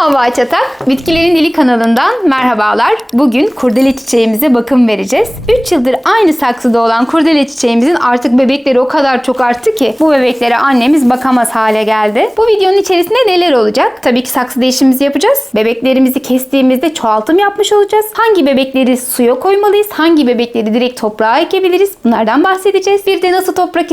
Havva Çatak, Bitkilerin Dili kanalından merhabalar. Bugün kurdele çiçeğimize bakım vereceğiz. 3 yıldır aynı saksıda olan kurdele çiçeğimizin artık bebekleri o kadar çok arttı ki bu bebeklere annemiz bakamaz hale geldi. Bu videonun içerisinde neler olacak? Tabii ki saksı değişimimizi yapacağız. Bebeklerimizi kestiğimizde çoğaltım yapmış olacağız. Hangi bebekleri suya koymalıyız? Hangi bebekleri direkt toprağa ekebiliriz? Bunlardan bahsedeceğiz. Bir de nasıl toprak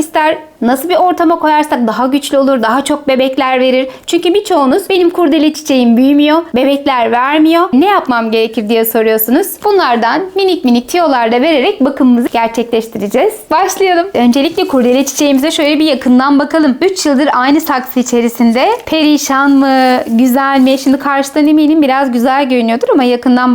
ister? Nasıl bir ortama koyarsak daha güçlü olur, daha çok bebekler verir. Çünkü birçoğunuz benim kurdele çiçeğim büyümüyor, bebekler vermiyor. Ne yapmam gerekir diye soruyorsunuz. Bunlardan minik minik tiyolarda vererek bakımımızı gerçekleştireceğiz. Başlayalım. Öncelikle kurdele çiçeğimize şöyle bir yakından bakalım. 3 yıldır aynı saksı içerisinde perişan mı, güzel mi? Şimdi karşıdan eminim biraz güzel görünüyordur ama yakından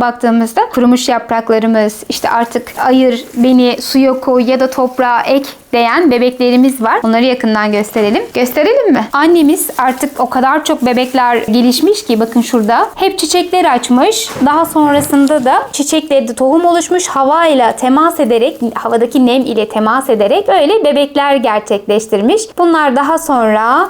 baktığımızda kurumuş yapraklarımız, işte artık ayır, beni suya koy ya da toprağa ek diyen bebeklerimiz var. Onları yakından gösterelim. Gösterelim mi? Annemiz artık o kadar çok bebekler gelişmiş ki bakın şurada. Hep çiçekler açmış. Daha sonrasında da çiçeklerde tohum oluşmuş. Hava ile temas ederek, havadaki nem ile temas ederek böyle bebekler gerçekleştirmiş. Bunlar daha sonra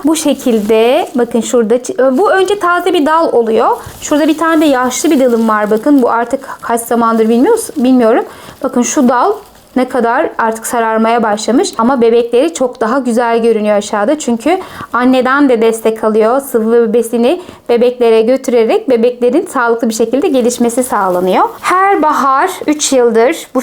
bu şekilde bakın şurada bu önce taze bir dal oluyor. Şurada bir tane de yaşlı bir dalım var bakın. Bu artık kaç zamandır bilmiyoruz, bilmiyorum. Bakın şu dal ne kadar artık sararmaya başlamış ama bebekleri çok daha güzel görünüyor aşağıda. Çünkü anneden de destek alıyor. Sıvı besini bebeklere götürerek bebeklerin sağlıklı bir şekilde gelişmesi sağlanıyor. Her bahar 3 yıldır bu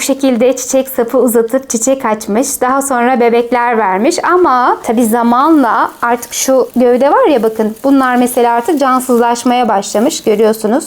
şekilde çiçek sapı uzatıp çiçek açmış. Daha sonra bebekler vermiş ama tabi zamanla artık şu gövde var ya bakın bunlar mesela artık cansızlaşmaya başlamış görüyorsunuz.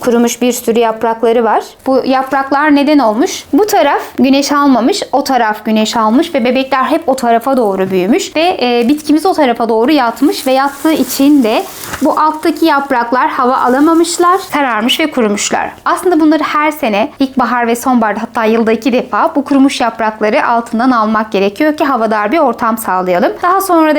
Kurumuş bir sürü yaprakları var. Bu yapraklar neden olmuş? Bu taraf güneş almamış, o taraf güneş almış ve bebekler hep o tarafa doğru büyümüş ve e, bitkimiz o tarafa doğru yatmış ve yattığı için de bu alttaki yapraklar hava alamamışlar, kararmış ve kurumuşlar. Aslında bunları her sene ilkbahar ve sonbaharda hatta yılda iki defa bu kurumuş yaprakları altından almak gerekiyor ki havadar bir ortam sağlayalım. Daha sonra da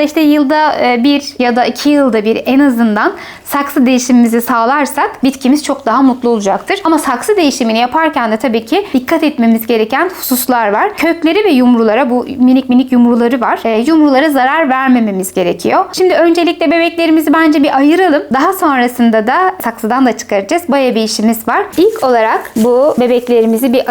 işte yılda e, bir ya da iki yılda bir en azından saksı değişimimizi sağlarsak bitkimiz çok daha mutlu olacaktır. Ama saksı değişimini yaparken de tabii ki dikkat etmemiz gereken hususlar var. Kökleri ve yumrulara bu minik minik yumruları var. E, yumrulara zarar vermememiz gerekiyor. Şimdi öncelikle bebeklerimizi bence bir ayıralım. Daha sonrasında da saksıdan da çıkaracağız. Baya bir işimiz var. İlk olarak bu bebeklerimizi bir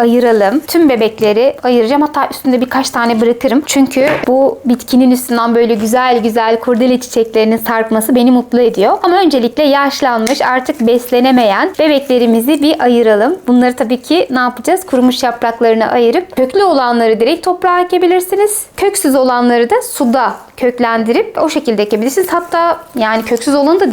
ayıralım. Tüm bebekleri ayıracağım. Hatta üstünde birkaç tane bırakırım. Çünkü bu bitkinin üstünden böyle güzel güzel kurdele çiçeklerinin sarkması beni mutlu ediyor. Ama öncelikle yaşlanmış artık beslenemeyen bebeklerimizi bir ayıralım. Bunları tabii ki ne yapacağız? Kurumuş yapraklarını ayırıp köklü olanları direkt toprağa ekebilirsiniz. Köksüz olanları da suda köklendirip o şekilde ekebilirsiniz. Hatta yani köksüz olanı da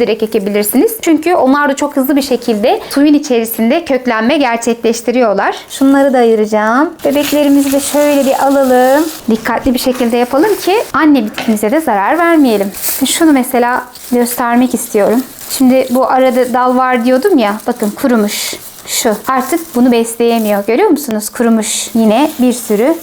direkt ekebilirsiniz. Çünkü onlar da çok hızlı bir şekilde suyun içerisinde köklenme gerçekleştiriyorlar. Şunları da ayıracağım. Bebeklerimizi de şöyle bir alalım. Dikkatli bir şekilde yapalım ki anne bitkimize de zarar vermeyelim. Şunu mesela göstermek istiyorum. Şimdi bu arada dal var diyordum ya. Bakın kurumuş. Şu. Artık bunu besleyemiyor. Görüyor musunuz? Kurumuş. Yine bir sürü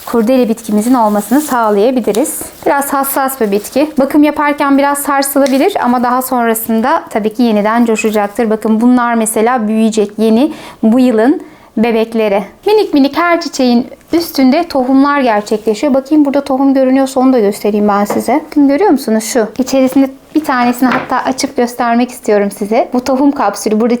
kurdele bitkimizin olmasını sağlayabiliriz. Biraz hassas bir bitki. Bakım yaparken biraz sarsılabilir ama daha sonrasında tabii ki yeniden coşacaktır. Bakın bunlar mesela büyüyecek yeni bu yılın bebekleri. Minik minik her çiçeğin üstünde tohumlar gerçekleşiyor. Bakayım burada tohum görünüyorsa onu da göstereyim ben size. Bakın görüyor musunuz şu? İçerisinde bir tanesini hatta açıp göstermek istiyorum size. Bu tohum kapsülü burada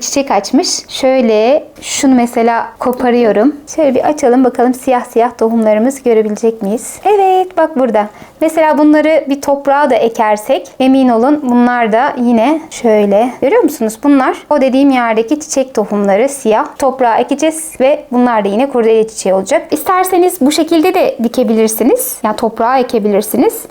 çiçek açmış. Şöyle şunu mesela koparıyorum. Şöyle bir açalım bakalım siyah siyah tohumlarımız görebilecek miyiz? Evet bak burada. Mesela bunları bir toprağa da ekersek emin olun bunlar da yine şöyle görüyor musunuz? Bunlar o dediğim yerdeki çiçek tohumları siyah. Toprağa ekeceğiz ve bunlar da yine kurdele çiçeği olacak. İsterseniz bu şekilde de dikebilirsiniz. Yani toprağa ekebilirsiniz.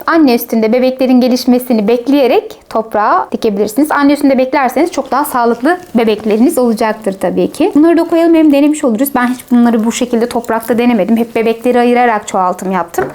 Anne üstünde bebeklerin gelişmesini bekleyerek toprağa dikebilirsiniz. Anne üstünde beklerseniz çok daha sağlıklı bebekleriniz olacaktır tabii ki. Bunları da koyalım hem denemiş oluruz. Ben hiç bunları bu şekilde toprakta denemedim. Hep bebekleri ayırarak çoğaltım yaptım.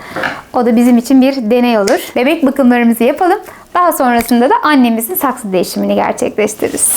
O da bizim için bir deney olur. Bebek bakımlarımızı yapalım. Daha sonrasında da annemizin saksı değişimini gerçekleştiririz.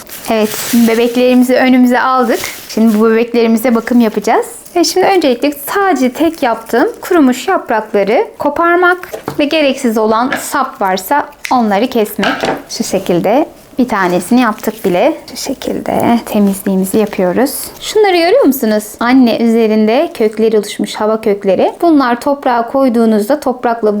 Evet, bebeklerimizi önümüze aldık. Şimdi bu bebeklerimize bakım yapacağız. Ve şimdi öncelikle sadece tek yaptığım kurumuş yaprakları koparmak ve gereksiz olan sap varsa onları kesmek. Şu şekilde Bir tanesini yaptık bile. Şu şekilde temizliğimizi yapıyoruz. Şunları görüyor musunuz? Anne üzerinde kökleri oluşmuş hava kökleri. Bunlar toprağa koyduğunuzda toprakla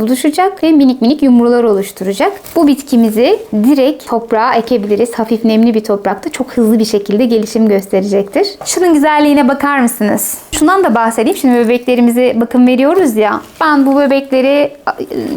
buluşacak ve minik minik yumrular oluşturacak. Bu bitkimizi direkt toprağa ekebiliriz. Hafif nemli bir toprakta çok hızlı bir şekilde gelişim gösterecektir. Şunun güzelliğine bakar mısınız? Şundan da bahsedeyim. Şimdi bebeklerimize bakım veriyoruz ya. Ben bu bebekleri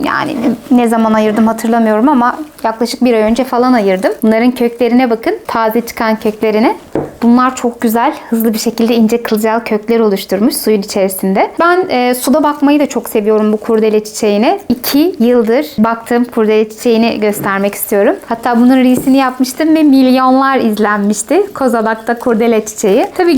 yani ne zaman ayırdım hatırlamıyorum ama yaklaşık bir ay önce falan ayırdım. Bunların köklerine bakın. Taze çıkan köklerine. Bunlar çok güzel, hızlı bir şekilde ince kılcal kökler oluşturmuş suyun içerisinde. Ben e, suda bakmayı da çok seviyorum bu kurdele çiçeğine. İki yıldır baktığım kurdele çiçeğini göstermek istiyorum. Hatta bunun reelsini yapmıştım ve milyonlar izlenmişti. Kozalak'ta kurdele çiçeği. Tabii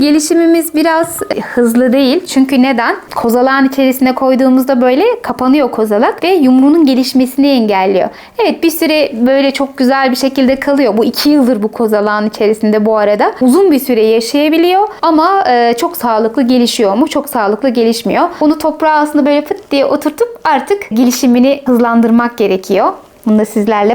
gelişimimiz biraz hızlı değil. Çünkü neden? Kozalağın içerisine koyduğumuzda böyle kapanıyor kozalak ve yumruğunun gelişmesini engelliyor. Evet bir süre böyle çok güzel bir şekilde kalıyor. Bu iki yıldır bu kozalağın içerisinde bu arada. Uzun bir süre yaşayabiliyor ama e, çok sağlıklı gelişiyor mu? Çok sağlıklı gelişmiyor. Bunu toprağa aslında böyle fıt diye oturtup artık gelişimini hızlandırmak gerekiyor. Bunu da sizlerle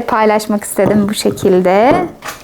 paylaşmak istedim bu şekilde.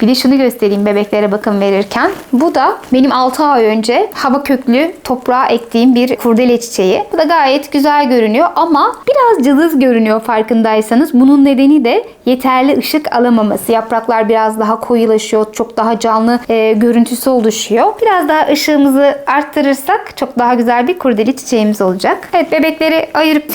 Bir de şunu göstereyim bebeklere bakım verirken. Bu da benim 6 ay önce hava köklü toprağa ektiğim bir kurdele çiçeği. Bu da gayet güzel görünüyor ama biraz cılız görünüyor farkındaysanız. Bunun nedeni de yeterli ışık alamaması. Yapraklar biraz daha koyulaşıyor. Çok daha canlı e, görüntüsü oluşuyor. Biraz daha ışığımızı arttırırsak çok daha güzel bir kurdele çiçeğimiz olacak. Evet bebekleri ayırıp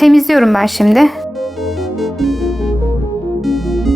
temizliyorum ben şimdi.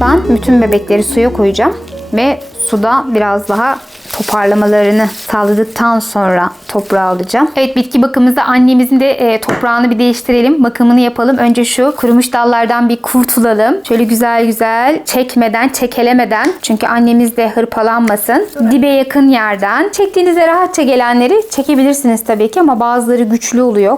Ben bütün bebekleri suya koyacağım ve suda biraz daha toparlamalarını sağladıktan sonra toprağa alacağım. Evet bitki bakımımızda annemizin de e, toprağını bir değiştirelim. Bakımını yapalım. Önce şu kurumuş dallardan bir kurtulalım. Şöyle güzel güzel çekmeden, çekelemeden. Çünkü annemiz de hırpalanmasın. Dibe yakın yerden. Çektiğinizde rahatça gelenleri çekebilirsiniz tabii ki ama bazıları güçlü oluyor.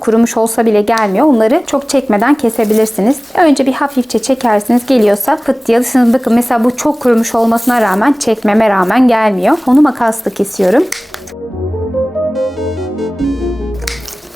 Kurumuş olsa bile gelmiyor. Onları çok çekmeden kesebilirsiniz. Önce bir hafifçe çekersiniz. Geliyorsa pıt diye alışınız. Bakın mesela bu çok kurumuş olmasına rağmen çekmeme rağmen gelmiyor. Onu makasla kesiyorum.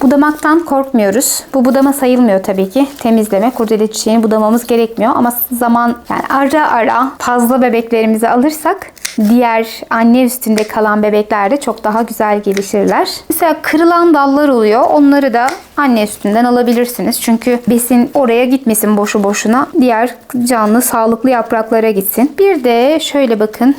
Budamaktan korkmuyoruz. Bu budama sayılmıyor tabii ki. Temizleme, kurdele çiçeğini budamamız gerekmiyor. Ama zaman yani ara ara fazla bebeklerimizi alırsak diğer anne üstünde kalan bebeklerde çok daha güzel gelişirler. Mesela kırılan dallar oluyor. Onları da anne üstünden alabilirsiniz. Çünkü besin oraya gitmesin boşu boşuna. Diğer canlı, sağlıklı yapraklara gitsin. Bir de şöyle bakın.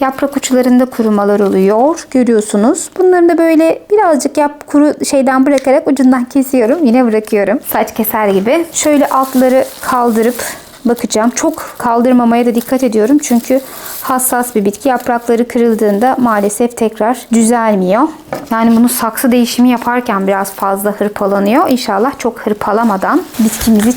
Yaprak uçlarında kurumalar oluyor. Görüyorsunuz. Bunları da böyle birazcık yap kuru şeyden bırakarak ucundan kesiyorum. Yine bırakıyorum. Saç keser gibi. Şöyle altları kaldırıp bakacağım. Çok kaldırmamaya da dikkat ediyorum. Çünkü hassas bir bitki. Yaprakları kırıldığında maalesef tekrar düzelmiyor. Yani bunu saksı değişimi yaparken biraz fazla hırpalanıyor. İnşallah çok hırpalamadan bitkimizi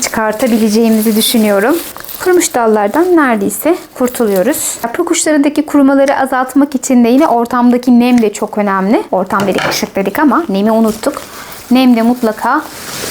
çıkartabileceğimizi düşünüyorum. Kurumuş dallardan neredeyse kurtuluyoruz. Yaprak uçlarındaki kurumaları azaltmak için de yine ortamdaki nem de çok önemli. Ortam dedik, ışık dedik ama nemi unuttuk. Nem de mutlaka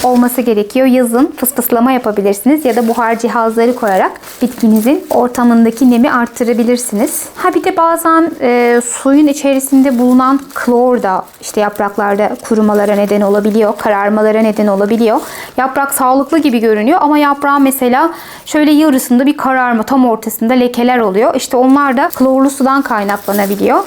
olması gerekiyor. Yazın fısfıslama yapabilirsiniz ya da buhar cihazları koyarak bitkinizin ortamındaki nemi arttırabilirsiniz. Ha bir de bazen e, suyun içerisinde bulunan klor da işte yapraklarda kurumalara neden olabiliyor, kararmalara neden olabiliyor. Yaprak sağlıklı gibi görünüyor ama yaprağın mesela şöyle yarısında bir kararma, tam ortasında lekeler oluyor. İşte onlar da klorlu sudan kaynaklanabiliyor.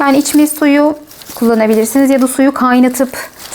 Yani içme suyu kullanabilirsiniz ya da suyu kaynatıp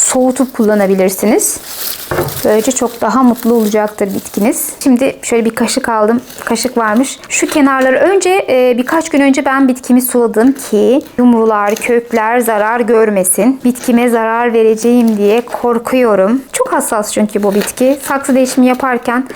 soğutup kullanabilirsiniz. Böylece çok daha mutlu olacaktır bitkiniz. Şimdi şöyle bir kaşık aldım. Kaşık varmış. Şu kenarları önce e, birkaç gün önce ben bitkimi suladım ki yumrular, kökler zarar görmesin. Bitkime zarar vereceğim diye korkuyorum. Çok hassas çünkü bu bitki. Saksı değişimi yaparken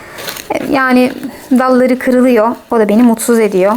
e, yani dalları kırılıyor. O da beni mutsuz ediyor.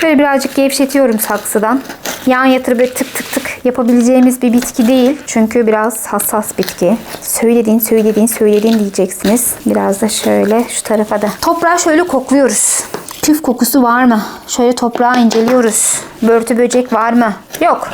Şöyle birazcık gevşetiyorum saksıdan. Yan yatırıp tık tık tık yapabileceğimiz bir bitki değil. Çünkü biraz hassas bitki. Söylediğin, söylediğin, söylediğin diyeceksiniz. Biraz da şöyle şu tarafa da. Toprağı şöyle kokluyoruz. Küf kokusu var mı? Şöyle toprağı inceliyoruz. Börtü böcek var mı? Yok.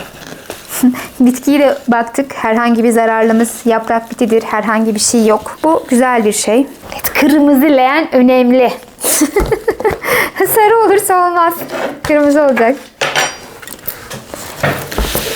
Bitkiye de baktık. Herhangi bir zararlımız, yaprak bitidir. Herhangi bir şey yok. Bu güzel bir şey. Evet, kırmızı leğen önemli. Sarı olursa olmaz. Kırmızı olacak.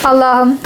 Allah'ım.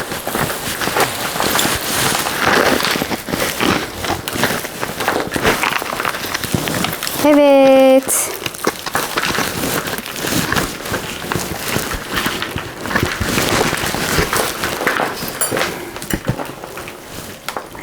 Evet.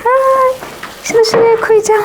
Hay. Şunu şuraya koyacağım.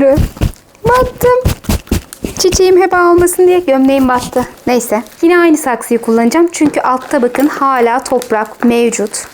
Durun. Battım. Çiçeğim heba olmasın diye gömleğim battı. Neyse. Yine aynı saksıyı kullanacağım. Çünkü altta bakın hala toprak mevcut.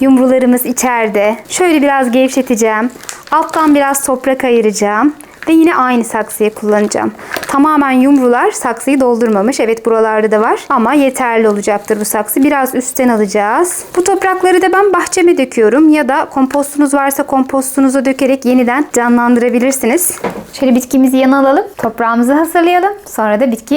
Yumrularımız içeride. Şöyle biraz gevşeteceğim. Alttan biraz toprak ayıracağım. Ve yine aynı saksıyı kullanacağım. Tamamen yumrular saksıyı doldurmamış. Evet buralarda da var ama yeterli olacaktır bu saksı. Biraz üstten alacağız. Bu toprakları da ben bahçeme döküyorum. Ya da kompostunuz varsa kompostunuza dökerek yeniden canlandırabilirsiniz. Şöyle bitkimizi yana alalım. Toprağımızı hazırlayalım. Sonra da bitki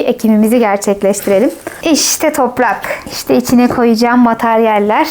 ekimimizi gerçekleştirelim. İşte toprak. İşte içine koyacağım materyaller.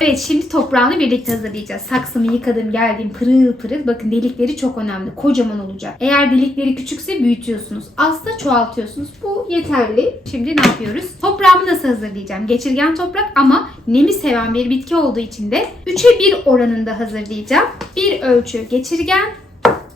Evet şimdi toprağını birlikte hazırlayacağız. Saksımı yıkadım geldim pırıl pırıl. Bakın delikleri çok önemli. Kocaman olacak. Eğer delikleri küçükse büyütüyorsunuz. Azsa çoğaltıyorsunuz. Bu yeterli. Şimdi ne yapıyoruz? Toprağımı nasıl hazırlayacağım? Geçirgen toprak ama nemi seven bir bitki olduğu için de 3'e 1 oranında hazırlayacağım. Bir ölçü geçirgen,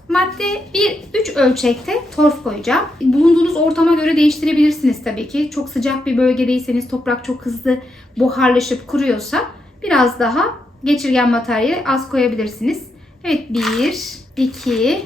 Madde 1 3 ölçekte torf koyacağım. Bulunduğunuz ortama göre değiştirebilirsiniz tabii ki. Çok sıcak bir bölgedeyseniz toprak çok hızlı buharlaşıp kuruyorsa biraz daha geçirgen materyali az koyabilirsiniz. Evet 1 2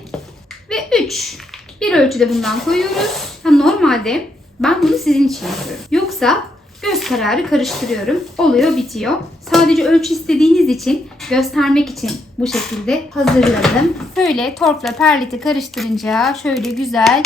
ve 3. Bir ölçüde bundan koyuyoruz. Ha, normalde ben bunu sizin için yapıyorum. Yoksa göz kararı karıştırıyorum. Oluyor bitiyor. Sadece ölçü istediğiniz için göstermek için bu şekilde hazırladım. Böyle torfla perliti karıştırınca şöyle güzel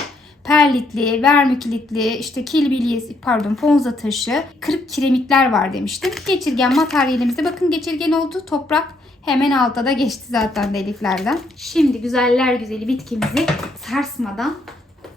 perlitli, vermikülitli, işte kilbilye, pardon ponza taşı, kırık kiremitler var demiştim. Geçirgen materyalimizde bakın geçirgen oldu. Toprak hemen altta da geçti zaten deliklerden. Şimdi güzeller güzeli bitkimizi sarsmadan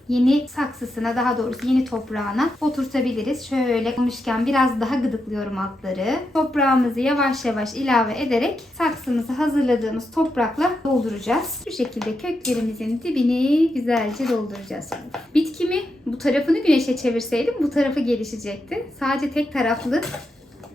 yeni saksısına daha doğrusu yeni toprağına oturtabiliriz. Şöyle olmuşken biraz daha gıdıklıyorum altları. Toprağımızı yavaş yavaş ilave ederek saksımızı hazırladığımız toprakla dolduracağız. Bu şekilde köklerimizin dibini güzelce dolduracağız. Bitkimi bu tarafını güneşe çevirseydim bu tarafı gelişecekti. Sadece tek taraflı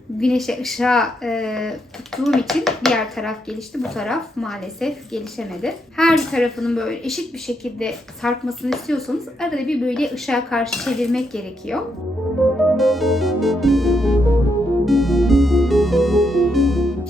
güneşe ışığa e, tuttuğum için diğer taraf gelişti. Bu taraf maalesef gelişemedi. Her tarafının böyle eşit bir şekilde sarkmasını istiyorsanız arada bir böyle ışığa karşı çevirmek gerekiyor.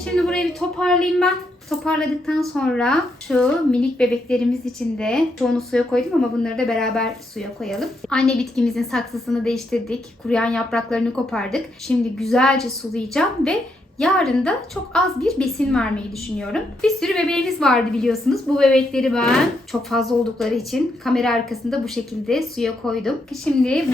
Şimdi burayı bir toparlayayım ben. Toparladıktan sonra şu minik bebeklerimiz için de çoğunu suya koydum ama bunları da beraber suya koyalım. Anne bitkimizin saksısını değiştirdik. Kuruyan yapraklarını kopardık. Şimdi güzelce sulayacağım ve Yarın da çok az bir besin vermeyi düşünüyorum. Bir sürü bebeğimiz vardı biliyorsunuz. Bu bebekleri ben çok fazla oldukları için kamera arkasında bu şekilde suya koydum. Şimdi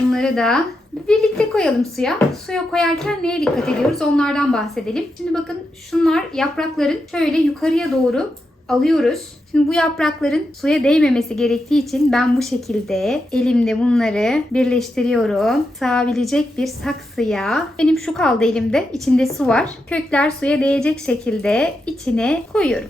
bunları da birlikte koyalım suya. Suya koyarken neye dikkat ediyoruz onlardan bahsedelim. Şimdi bakın şunlar yaprakların şöyle yukarıya doğru alıyoruz. Şimdi bu yaprakların suya değmemesi gerektiği için ben bu şekilde elimde bunları birleştiriyorum. Sığabilecek bir saksıya. Benim şu kaldı elimde. İçinde su var. Kökler suya değecek şekilde içine koyuyorum.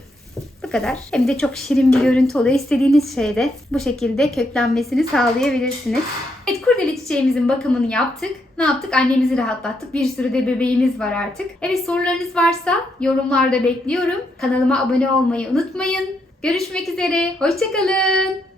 Bu kadar. Hem de çok şirin bir görüntü oluyor. İstediğiniz şeyde bu şekilde köklenmesini sağlayabilirsiniz. Evet kurdele çiçeğimizin bakımını yaptık. Ne yaptık? Annemizi rahatlattık. Bir sürü de bebeğimiz var artık. Evet sorularınız varsa yorumlarda bekliyorum. Kanalıma abone olmayı unutmayın. Görüşmek üzere. Hoşçakalın.